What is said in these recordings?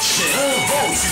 Jean Bolt,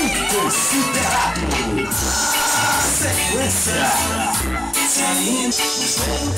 o considerado. Sequência.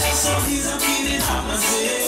É sorriso que me dá prazer.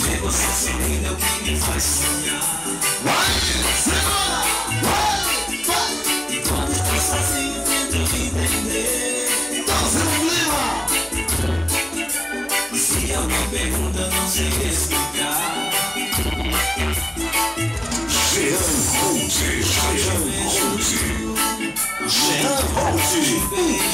Ver você sorrindo é o que me faz sonhar.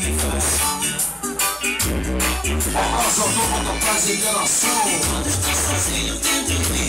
Me faz sonhar. Rosa Luz da Brasileiração. Quando estou sozinho, tento entender.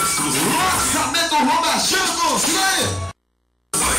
Lançamento Robertinho. Tira aí.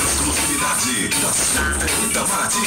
Exclusividade da Super Itamaraty.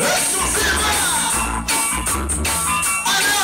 Exclusiva. Olha.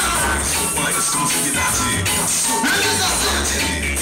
Uma exclusividade da Beleza, gente.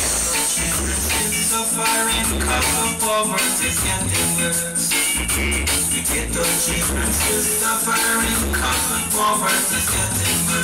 Suffering cause of poverty's getting worse. The differences suffering cause of poverty's getting worse.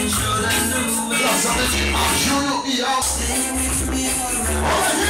I'm sure you'll be out. Stay with me for a